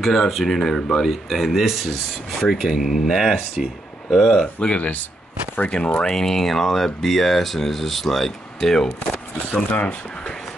Good afternoon, everybody. And this is freaking nasty. Ugh. Look at this. Freaking raining and all that BS, and it's just like, ew. Sometimes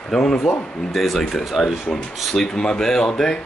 I don't want to vlog on days like this. I just want to sleep in my bed all day,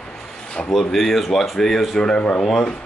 upload videos, watch videos, do whatever I want.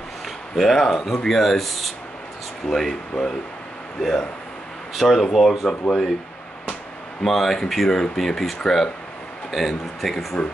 Yeah, hope you guys. It's late, but yeah. Sorry the vlog's up late. My computer being a piece of crap and taking for.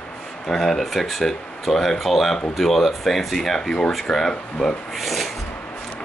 I had to fix it, so I had to call Apple, do all that fancy happy horse crap. But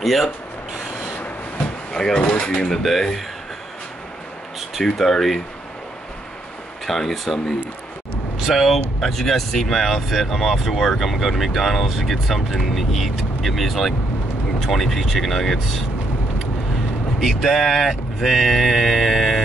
yep, I gotta work again today. It's 2:30. Time to get something to eat. So, as you guys see my outfit, I'm off to work. I'm gonna go to McDonald's to get something to eat. Get me some like 20 piece chicken nuggets. Eat that, then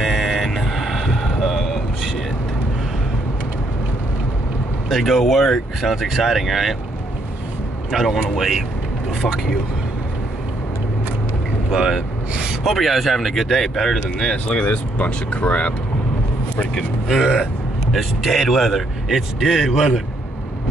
Then go work. Sounds exciting, right? I don't want to wait. Fuck you. But hope you guys are having a good day. Better than this. Look at this bunch of crap. Freaking. Ugh. It's dead weather. It's dead weather.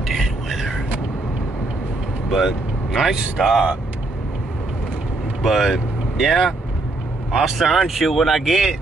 Dead weather. But nice stop. But yeah, I'll sign you when I get.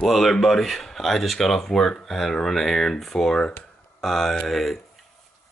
Well, everybody, I just got off work. I had to run an errand before I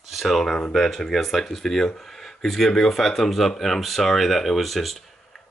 settle down in bed. So if you guys like this video, please give a big old fat thumbs up. And I'm sorry that it was just.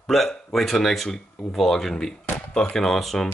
But wait till next week. Vlog gonna be fucking awesome.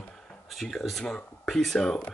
See you guys tomorrow. Peace out.